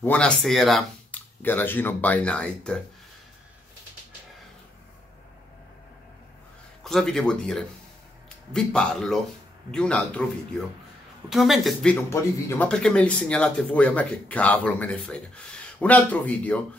Buonasera, Garagino by Night. Cosa vi devo dire? Vi parlo di un altro video. Ultimamente vedo un po' di video, ma perché me li segnalate voi? A me che cavolo me ne frega. Un altro video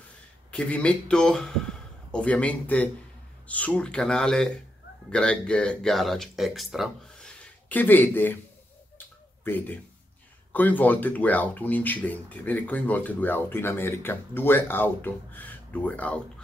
che vi metto ovviamente sul canale Greg Garage Extra che vede, vede coinvolte due auto, un incidente, vede coinvolte due auto in America, due auto, due auto.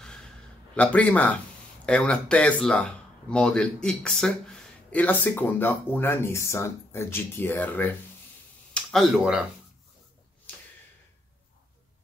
La prima è una Tesla Model X e la seconda una Nissan GTR. Allora,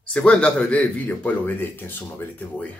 se voi andate a vedere il video, poi lo vedete, insomma, vedete voi.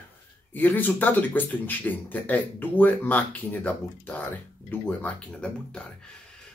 Il risultato di questo incidente è due macchine da buttare, due macchine da buttare,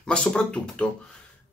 ma soprattutto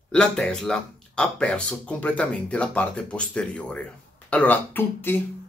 la Tesla ha perso completamente la parte posteriore. Allora, tutti,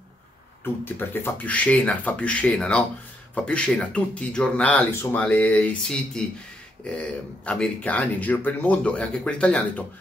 tutti, perché fa più scena, fa più scena, no? Fa più scena, tutti i giornali, insomma, le, i siti eh, americani in giro per il mondo e anche quelli italiani hanno detto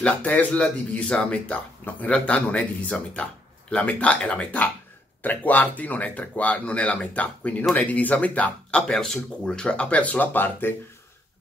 la Tesla divisa a metà. No, in realtà non è divisa a metà. La metà è la metà. Tre quarti non è, tre quarti, non è la metà, quindi non è divisa a metà, ha perso il culo, cioè ha perso la parte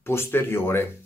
posteriore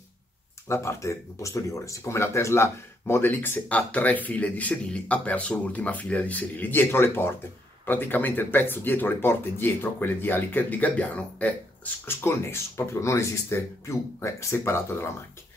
la parte posteriore. Siccome la Tesla Model X ha tre file di sedili, ha perso l'ultima fila di sedili dietro le porte. Praticamente il pezzo dietro le porte, dietro quelle di ali di Gabbiano, è sconnesso, proprio non esiste più, è separato dalla macchina.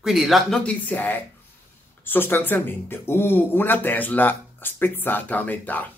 Quindi la notizia è sostanzialmente una Tesla spezzata a metà.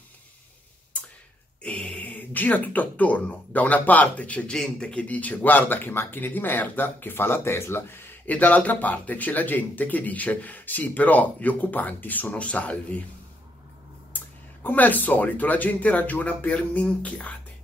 E gira tutto attorno. Da una parte c'è gente che dice guarda che macchine di merda che fa la Tesla e dall'altra parte c'è la gente che dice sì, però gli occupanti sono salvi. Come al solito la gente ragiona per minchiate.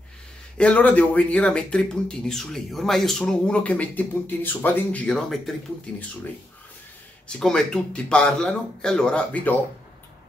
E allora devo venire a mettere i puntini sulle i. Ormai io sono uno che mette i puntini su, vado in giro a mettere i puntini sulle i. Siccome tutti parlano, e allora vi do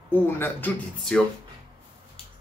un giudizio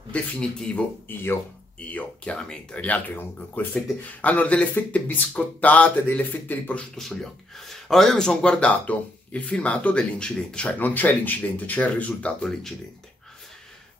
definitivo io io chiaramente, gli altri non, fette, hanno delle fette biscottate, delle fette di prosciutto sugli occhi. Allora io mi sono guardato il filmato dell'incidente, cioè non c'è l'incidente, c'è il risultato dell'incidente.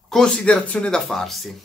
Considerazione da farsi.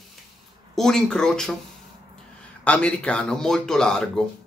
Un incrocio americano molto largo,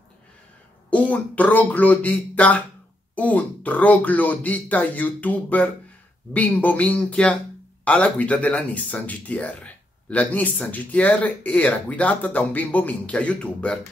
un troglodita, un troglodita youtuber bimbo minchia alla guida della Nissan GTR la Nissan GTR era guidata da un bimbo minchia youtuber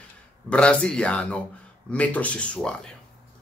brasiliano metrosessuale.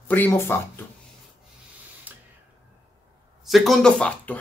Primo fatto. Secondo fatto,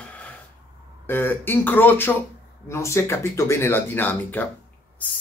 eh, incrocio non si è capito bene la dinamica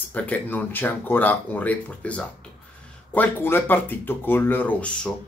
perché non c'è ancora un report esatto. Qualcuno è partito col rosso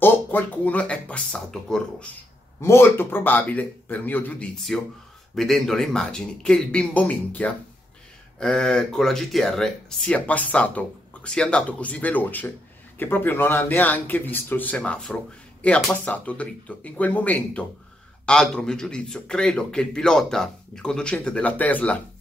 o qualcuno è passato col rosso. Molto probabile, per mio giudizio, vedendo le immagini, che il bimbo minchia eh, con la GTR sia passato, sia andato così veloce che proprio non ha neanche visto il semaforo e ha passato dritto. In quel momento, altro mio giudizio, credo che il pilota, il conducente della Tesla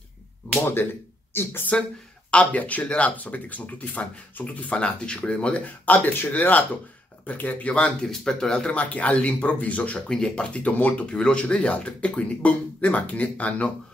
Model X abbia accelerato, sapete che sono tutti, fan, sono tutti fanatici quelli del Model, abbia accelerato perché è più avanti rispetto alle altre macchine all'improvviso, cioè quindi è partito molto più veloce degli altri e quindi boom, le macchine hanno,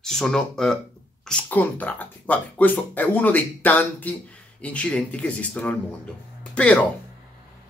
si sono uh, scontrate. Vabbè, questo è uno dei tanti incidenti che esistono al mondo. Però,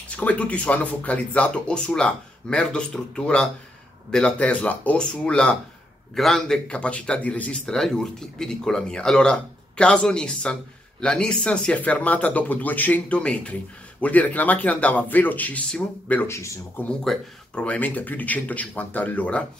siccome tutti hanno focalizzato o sulla merdostruttura della Tesla o sulla grande capacità di resistere agli urti, vi dico la mia. Allora, caso Nissan, la Nissan si è fermata dopo 200 metri vuol dire che la macchina andava velocissimo, velocissimo, comunque probabilmente a più di 150 all'ora,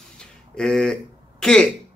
eh, che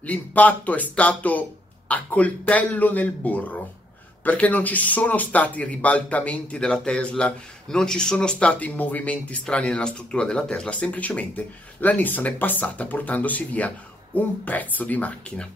l'impatto è stato a coltello nel burro, perché non ci sono stati ribaltamenti della Tesla, non ci sono stati movimenti strani nella struttura della Tesla, semplicemente la Nissan è passata portandosi via un pezzo di macchina.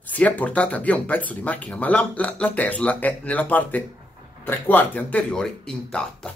Si è portata via un pezzo di macchina, ma la, la, la Tesla è nella parte tre quarti anteriore intatta,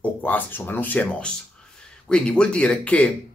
o quasi, insomma, non si è mossa. Quindi vuol dire che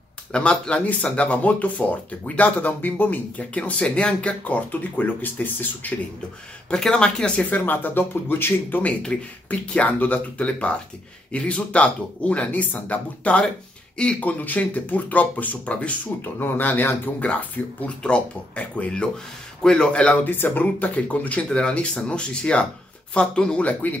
la, la Nissan andava molto forte, guidata da un bimbo minchia che non si è neanche accorto di quello che stesse succedendo, perché la macchina si è fermata dopo 200 metri picchiando da tutte le parti. Il risultato, una Nissan da buttare Il conducente purtroppo è sopravvissuto, non ha neanche un graffio, purtroppo è quello. Quello è la notizia brutta che il conducente della Nissan non si sia fatto nulla e quindi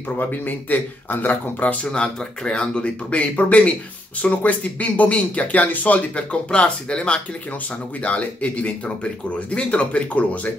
probabilmente andrà a comprarsi un'altra creando dei problemi. I problemi sono questi bimbo minchia che hanno i soldi per comprarsi delle macchine che non sanno guidare e diventano pericolose. Diventano pericolose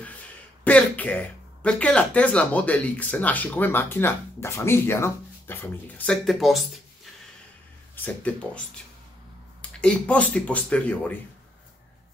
perché? Perché la Tesla Model X nasce come macchina da famiglia, no? Da famiglia. Sette posti. Sette posti. E i posti posteriori,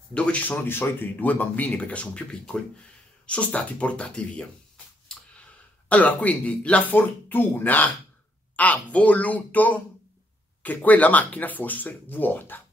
dove ci sono di solito i due bambini perché sono più piccoli, sono stati portati via. Allora, quindi la fortuna ha voluto che quella macchina fosse vuota.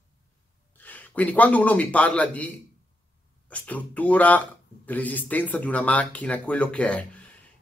Quindi quando uno mi parla di struttura, resistenza di una macchina, quello che è,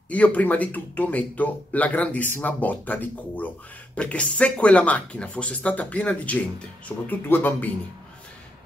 io prima di tutto metto la grandissima botta di culo, perché se quella macchina fosse stata piena di gente, soprattutto due bambini,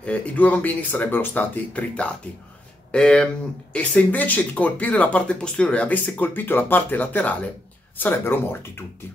eh, i due bambini sarebbero stati tritati e se invece di colpire la parte posteriore avesse colpito la parte laterale, sarebbero morti tutti.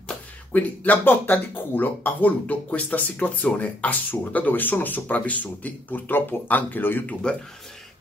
Quindi la botta di culo ha voluto questa situazione assurda dove sono sopravvissuti, purtroppo anche lo youtuber,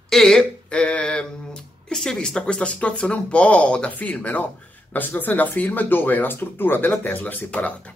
e, ehm, e si è vista questa situazione un po' da film, no? Una situazione da film dove la struttura della Tesla è separata.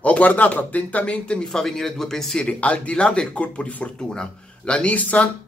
Ho guardato attentamente, mi fa venire due pensieri, al di là del colpo di fortuna, la Nissan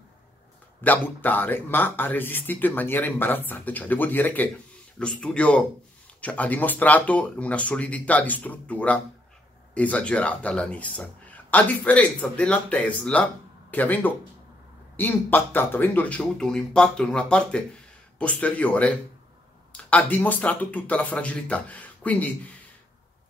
da buttare, ma ha resistito in maniera imbarazzante. Cioè, devo dire che lo studio cioè, ha dimostrato una solidità di struttura esagerata alla Nissan. A differenza della Tesla, che avendo impattato, avendo ricevuto un impatto in una parte posteriore, ha dimostrato tutta la fragilità. Quindi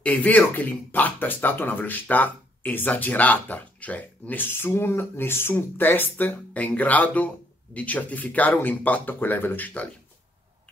è vero che l'impatto è stato a una velocità esagerata, cioè nessun, nessun test è in grado di certificare un impatto a quella velocità lì.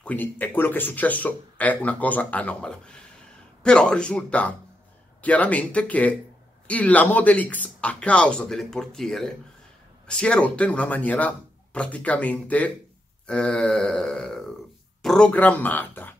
Quindi è quello che è successo, è una cosa anomala. Però risulta chiaramente che la Model X, a causa delle portiere, si è rotta in una maniera praticamente eh, programmata,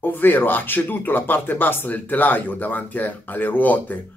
ovvero ha ceduto la parte bassa del telaio davanti alle ruote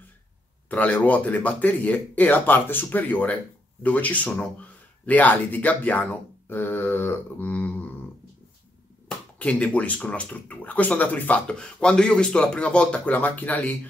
tra le ruote e le batterie e la parte superiore dove ci sono le ali di gabbiano eh, che indeboliscono la struttura. Questo è un dato di fatto. Quando io ho visto la prima volta quella macchina lì,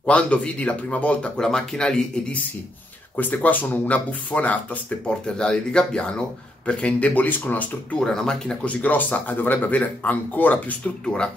quando vidi la prima volta quella macchina lì e dissi queste qua sono una buffonata, ste porte ad ali di gabbiano, perché indeboliscono la struttura, una macchina così grossa dovrebbe avere ancora più struttura,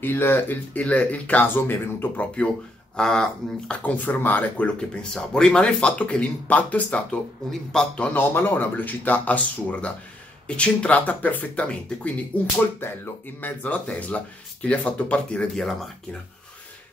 il, il, il, il caso mi è venuto proprio a, a, confermare quello che pensavo. Rimane il fatto che l'impatto è stato un impatto anomalo a una velocità assurda e centrata perfettamente, quindi un coltello in mezzo alla Tesla che gli ha fatto partire via la macchina.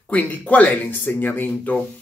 Quindi qual è l'insegnamento?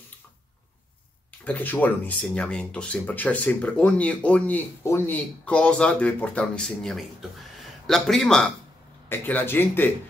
Perché ci vuole un insegnamento sempre, cioè sempre ogni, ogni, ogni cosa deve portare un insegnamento. La prima è che la gente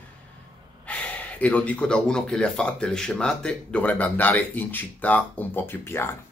e lo dico da uno che le ha fatte le scemate, dovrebbe andare in città un po' più piano.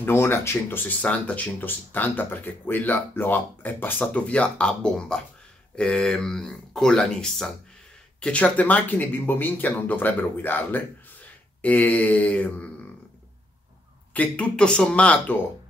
Non a 160-170 perché quella ha, è passato via a bomba ehm, con la Nissan. Che certe macchine bimbo minchia non dovrebbero guidarle e ehm, che tutto sommato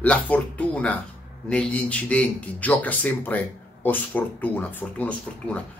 la fortuna negli incidenti gioca sempre o sfortuna, fortuna o sfortuna,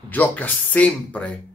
gioca sempre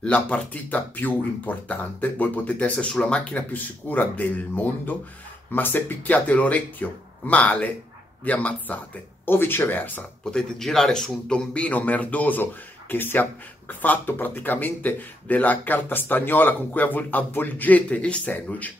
la partita più importante, voi potete essere sulla macchina più sicura del mondo, ma se picchiate l'orecchio male vi ammazzate o viceversa, potete girare su un tombino merdoso che si è fatto praticamente della carta stagnola con cui avvolgete il sandwich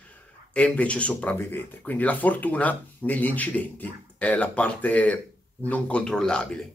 e invece sopravvivete. Quindi la fortuna negli incidenti è la parte non controllabile.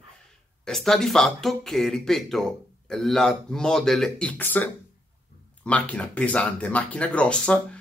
Sta di fatto che, ripeto, la Model X, macchina pesante, macchina grossa,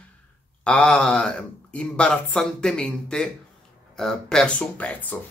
ha imbarazzantemente eh, perso un pezzo.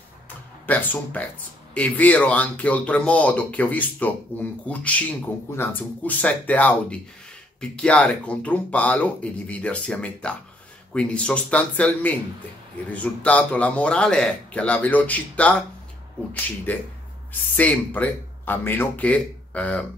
Perso un pezzo. È vero anche oltremodo che ho visto un Q5, un Q, anzi un Q7 Audi picchiare contro un palo e dividersi a metà. Quindi sostanzialmente il risultato, la morale è che la velocità uccide sempre a meno che eh,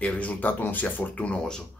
il risultato non sia fortunoso.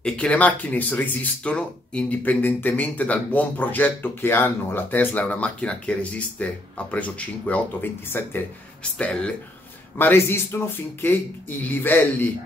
e che le macchine resistono indipendentemente dal buon progetto che hanno. La Tesla è una macchina che resiste, ha preso 5, 8, 27 stelle, ma resistono finché i livelli,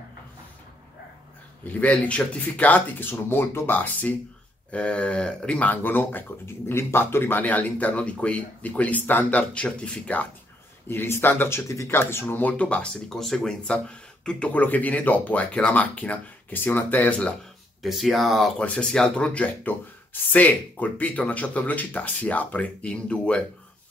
i livelli certificati, che sono molto bassi, eh, rimangono, ecco, l'impatto rimane all'interno di, quei, di quegli standard certificati. Gli standard certificati sono molto bassi, di conseguenza tutto quello che viene dopo è che la macchina, che sia una Tesla, che sia qualsiasi altro oggetto, se colpito a una certa velocità si apre in due.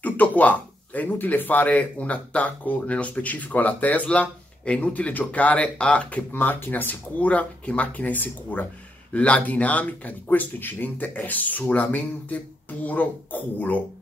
Tutto qua, è inutile fare un attacco nello specifico alla Tesla, è inutile giocare a che macchina sicura, che macchina insicura. La dinamica di questo incidente è solamente puro culo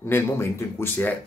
nel momento in cui si è,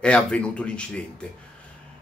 è avvenuto l'incidente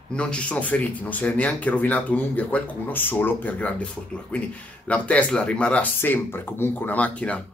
non ci sono feriti, non si è neanche rovinato un'unghia a qualcuno solo per grande fortuna. Quindi la Tesla rimarrà sempre comunque una macchina,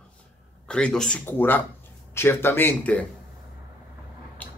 credo, sicura. Certamente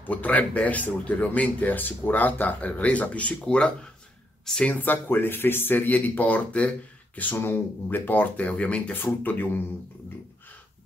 potrebbe essere ulteriormente assicurata, eh, resa più sicura, senza quelle fesserie di porte che sono le porte ovviamente frutto di, un,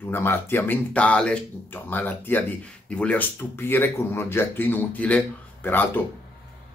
di una malattia mentale, una malattia di, di voler stupire con un oggetto inutile, peraltro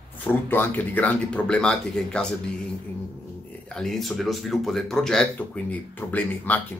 frutto anche di grandi problematiche in caso di, in, all'inizio dello sviluppo del progetto, quindi problemi, macchine,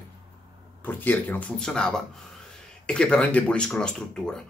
portiere che non funzionavano e che però indeboliscono la struttura.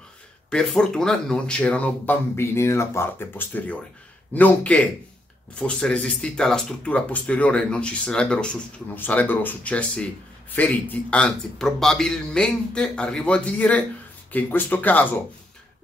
Per fortuna non c'erano bambini nella parte posteriore, non che fosse resistita la struttura posteriore non ci sarebbero, non sarebbero successi feriti, anzi probabilmente arrivo a dire che in questo caso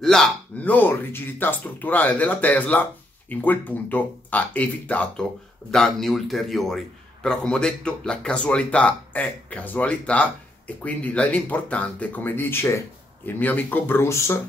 la non rigidità strutturale della Tesla in quel punto ha evitato danni ulteriori. Però come ho detto, la casualità è casualità e quindi l'importante, come dice il mio amico Bruce,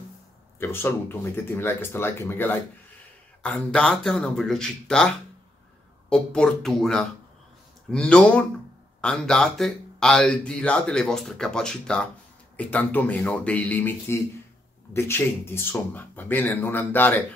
che lo saluto, mettetemi like, sta like e mega like, andate a una velocità opportuna, non andate al di là delle vostre capacità e tantomeno dei limiti decenti, insomma, va bene non andare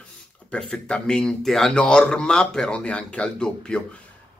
perfettamente a norma, però neanche al doppio.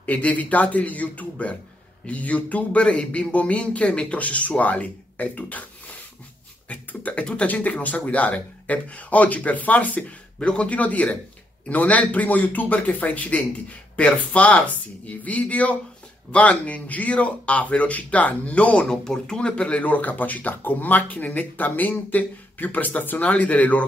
Ed evitate gli youtuber, gli youtuber e i bimbo minchia e i metrosessuali. È tutta, è tutta, è tutta gente che non sa guidare. È, oggi per farsi, ve lo continuo a dire, non è il primo youtuber che fa incidenti. Per farsi i video vanno in giro a velocità non opportune per le loro capacità, con macchine nettamente più prestazionali delle loro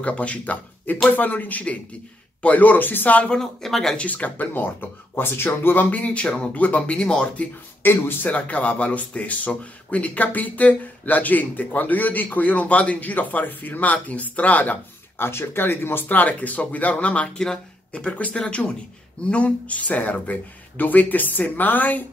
capacità e poi fanno gli incidenti. Poi loro si salvano e magari ci scappa il morto. Qua se c'erano due bambini, c'erano due bambini morti e lui se la cavava lo stesso. Quindi capite la gente, quando io dico io non vado in giro a fare filmati in strada a cercare di dimostrare che so guidare una macchina, è per queste ragioni. Non serve. Dovete semmai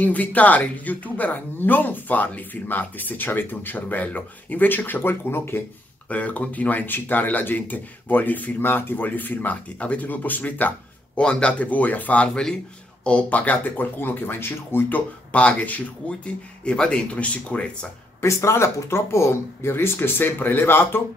invitare gli youtuber a non farli filmati se ci avete un cervello. Invece c'è qualcuno che eh, continua a incitare la gente, voglio i filmati, voglio i filmati. Avete due possibilità, o andate voi a farveli, o pagate qualcuno che va in circuito, paga i circuiti e va dentro in sicurezza. Per strada purtroppo il rischio è sempre elevato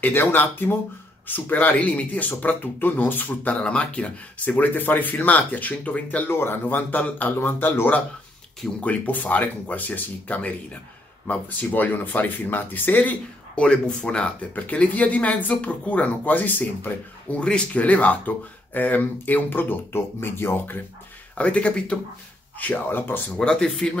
ed è un attimo superare i limiti e soprattutto non sfruttare la macchina. Se volete fare i filmati a 120 all'ora, a 90, a 90 all'ora, chiunque li può fare con qualsiasi camerina. Ma si vogliono fare i filmati seri o le buffonate, perché le vie di mezzo procurano quasi sempre un rischio elevato ehm, e un prodotto mediocre. Avete capito? Ciao, alla prossima. Guardate il film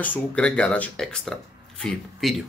su Greg Garage Extra. Film, video.